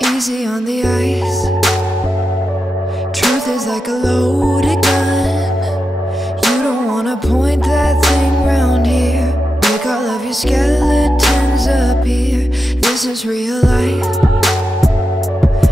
Easy on the ice Truth is like a loaded gun. You don't wanna point that thing round here. Make all of your skeletons appear. This is real life.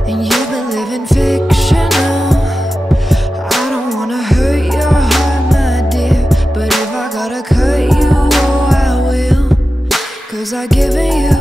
And you've been living fictional. I don't wanna hurt your heart, my dear. But if I gotta cut you, oh I will. Cause I've given you.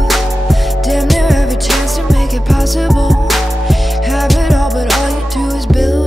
Damn near every chance to make it possible. Have it all but all you do is build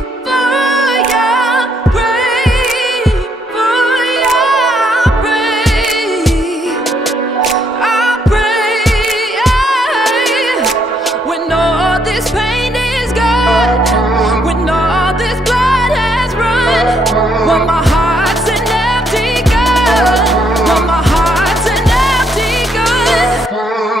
Bye.